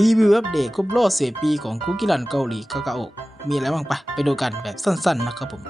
รีวิวอัปเดตครบรอบ4ปีของคุกกี้รันเกาหลีคากาโอะมีอะไรบ้างไปไปดูกันแบบสั้นๆนะครับผม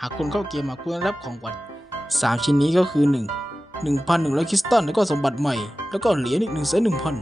หากคุณเข้าเกมมาคุณรับของขวัญ3 ชิ้นนี้ก็คือ 1 1,100คริสตัลแล้วก็สมบัติใหม่ แล้วก็เหรียญอีก1 1 0 0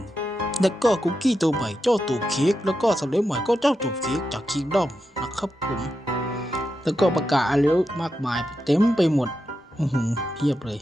0แล้วก็คุกกี้ตัวใหม่เจ้าตูบเค้กแล้วก็สำเร็จใหม่ก็เจ้าตูบเค้กจากคิงดอมนะครับผมแล้วก็ประกาศอะไรมากมายเต็มไปหมดอื้อหือเพียบเลย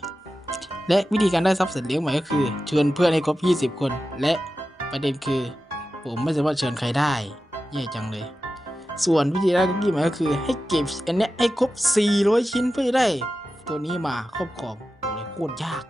และวิธีการได้ทรัพย์สินเลี้ยงใหม่ก็คือ เชิญเพื่อนให้ครบ 20 คน และ ประเด็นคือ ผมไม่สามารถเชิญใครได้ แย่จังเลย ส่วนวิธีได้คุกกี้ใหม่ก็คือ ให้เก็บอันเนี้ยให้ครบ 400 ชิ้นเพื่อจะได้ ตัวนี้มาครอบครองโอ้ยโคตรยาก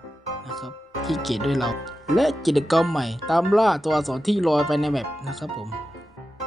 นะครับที่เกตด้วยเรา และกิจกรรมใหม่ ตามล่าตัวอักษรที่ลอยไปในแมปนะครับผม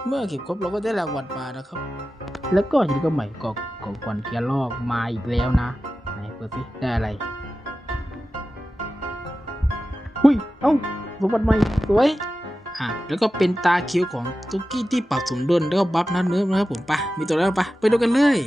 เมื่อเก็บครบเราก็ได้รางวัลมานะครับ แล้วก็กิจกรรมใหม่กอกของขวัญเคียร์ลอกมาอีกแล้วนะไหนเปิดสิได้อะไรหุ้ย เอ้าสมบัติใหม่สวย อะแล้วก็เป็นตาเขียวของตุกกี้ที่ปรับสมดุลแล้วก็บัฟนัดเนื้อนะครับผมปะมีตัวแล้วปะไปดูกันเลย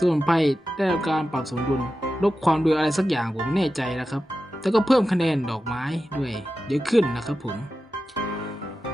ส่วนไพ่ได้รับการปรับสมดุลลดความเร็วอะไรสักอย่างผมแน่ใจนะครับ แล้วก็เพิ่มคะแนนดอกไม้ด้วยเยอะขึ้นนะครับผม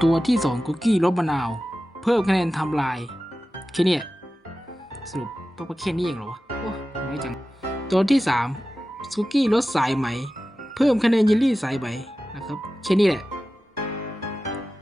ตัวที่สองคุกกี้รสมะนาว เพิ่มคะแนนทำลายแค่นี้สรุปก็แค่นี้เองเหรอวะโอ้น้อยจัง ตัวที่สามคุกกี้รสสายไหม เพิ่มคะแนนเยลลี่สายใบนะครับแค่นี้แหละ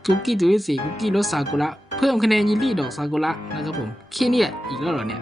คุกกี้ตัวที่สี่คุกกี้รสซากุระเพิ่มคะแนนเยลลี่ดอกซากุระนะครับผมแค่นี้อีกแล้วเหรอเนี่ย